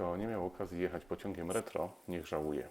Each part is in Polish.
miał okazji jechać pociągiem retro, niech żałuje.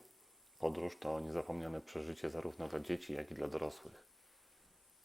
Podróż to niezapomniane przeżycie zarówno dla dzieci, jak i dla dorosłych.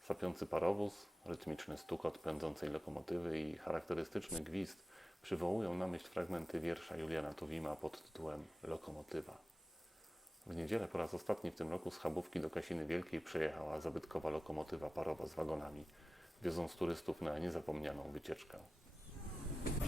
Sapiący parowóz, rytmiczny stukot pędzącej lokomotywy i charakterystyczny gwizd przywołują na myśl fragmenty wiersza Juliana Tuwima pod tytułem Lokomotywa. W niedzielę po raz ostatni w tym roku z Chabówki do Kasiny Wielkiej przejechała zabytkowa lokomotywa parowa z wagonami, wioząc turystów na niezapomnianą wycieczkę.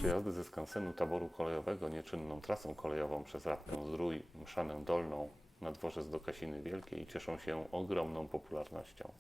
Przejazdy ze skansenu taboru kolejowego nieczynną trasą kolejową przez Rabkę Zdrój, Mszanę Dolną na dworzec do Kasiny Wielkiej cieszą się ogromną popularnością.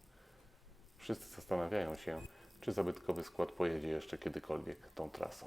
Wszyscy zastanawiają się, czy zabytkowy skład pojedzie jeszcze kiedykolwiek tą trasą.